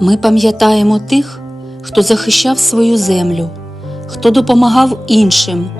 Ми пам'ятаємо тих, хто захищав свою землю, хто допомагав іншим,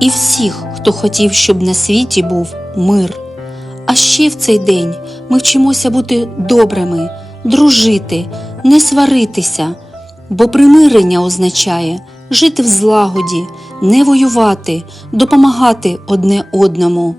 і всіх, хто хотів, щоб на світі був мир. А ще в цей день ми вчимося бути добрими, дружити, не сваритися, бо примирення означає жити в злагоді, не воювати, допомагати одне одному.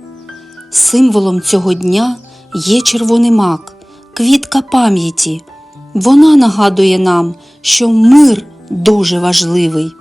Символом цього дня є червоний мак, квітка пам'яті. Вона нагадує нам, що мир дуже важливий.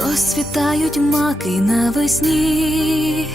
Розцвітають маки навесні,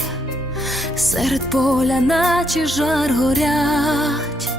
серед поля, наче жар горять,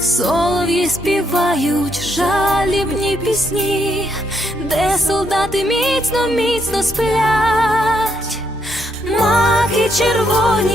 солов'ї співають жалібні пісні, де солдати міцно, міцно сплять, маки червоні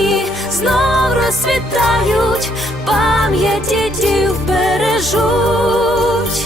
розцвітають, пам'ять дідів бережуть.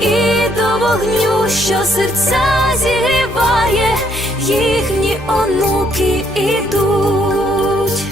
І до вогню, що серця зігріває, їхні онуки ідуть.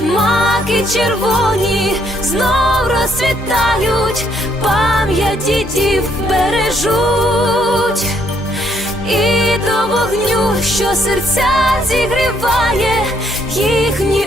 Маки червоні знов розцвітають, пам'ять дідів бережуть. І до вогню, що серця зігріває, їхні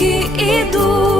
онуки ідуть.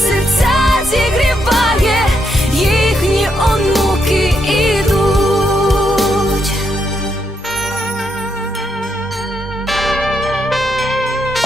Серця зігріває, їхні онуки ідуть.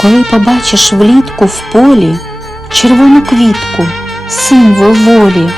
Коли побачиш влітку в полі червону квітку, символ волі,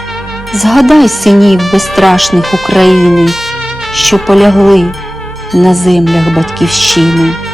згадай синів безстрашних України, що полягли на землях батьківщини.